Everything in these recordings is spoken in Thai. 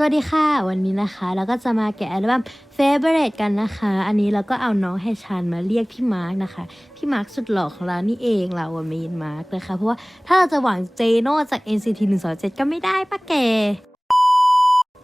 สวัสดีค่ะ วันนี้นะคะเราก็จะมาแกะอัลบั้ม Favorite กันนะคะ อันนี้เราก็เอาน้องแฮชันมาเรียกพี่มาร์กนะคะ พี่มาร์กสุดหล่อของเรานี่เองเราเมนมาร์กนะคะ เพราะว่าถ้าเราจะหวังเจโน่จาก NCT 127 ก็ไม่ได้ปะแก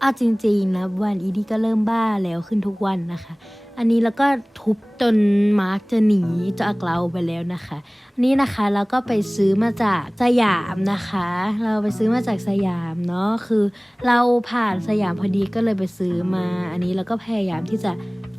เอาจริงๆนะวันอีนี่ก็เริ่มบ้าแล้วขึ้นทุกวันนะคะ อันนี้แล้วก็ทุบจนมาร์กจะหนีจากเราไปแล้วนะคะ อันนี้นะคะเราก็ไปซื้อมาจากสยามนะคะ เราไปซื้อมาจากสยามเนาะคือเราผ่านสยามพอดีก็เลยไปซื้อมา อันนี้เราก็พยายามที่จะ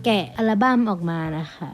แกะอัลบั้มออกมานะคะ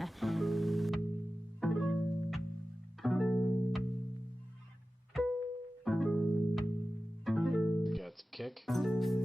Got kick.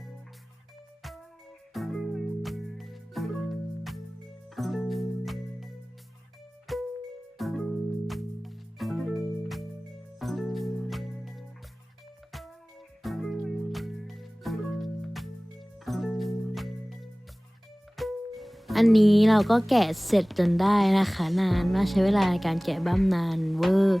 อันนี้เราก็แกะเสร็จจนได้นะคะ นานมากใช้เวลาในการแกะบั้มนานเวอร์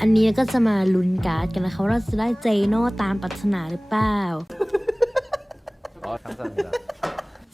อันนี้ก็จะมาลุ้นการ์ดกันนะคะว่าเราจะได้เจโน่ตามปรารถนาหรือเปล่า 아, 감사합니다.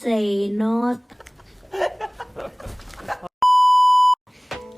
เจโน่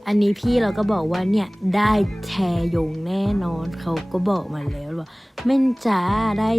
อันนี้พี่เราก็บอกว่าเนี่ยได้แทยงแน่นอนเขาก็บอกมาแล้วว่าเม่นจ้าได้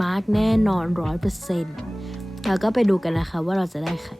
มาร์กแน่นอนร้อยเปอร์เซ็นต์เราก็ไปดูกันนะคะว่าเราจะได้ใคร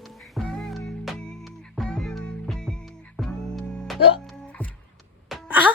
อะ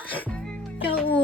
เจ้าอู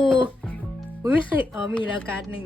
อุ๊ยไม่เคยอ๋อมีแล้วการ์ดหนึ่ง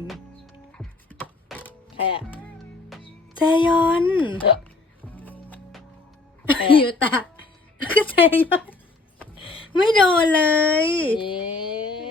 ใครอะ เจยอน ใคร อ อะ ยู่ตาแล้วก็เจยอน ไม่โดนเลย เย้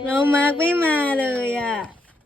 เรามาร์กไม่มาเลยอ่ะ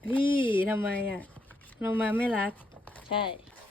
พี่ทำไมอ่ะ เรามาไม่รัก ใช่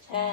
ใช่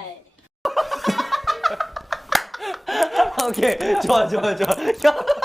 오케이. 좋아, 좋아, 좋아.